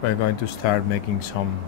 we're going to start making some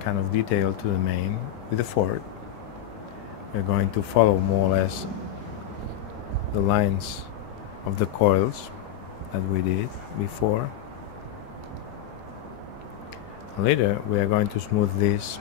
kind of detail to the mane with the forward. We're going to follow more or less the lines of the coils that we did before. Later we are going to smooth this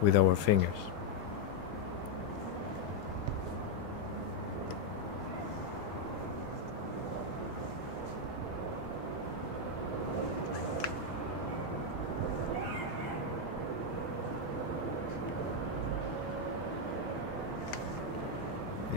with our fingers.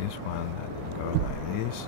This one that goes like this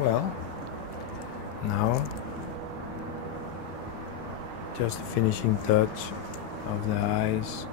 well now just the finishing touch of the eyes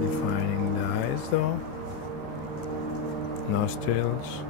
defining the eyes though nostrils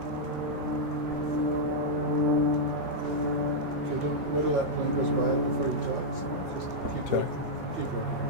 Okay, don't, don't let one goes by before you talk. So just keep talking. Keep going.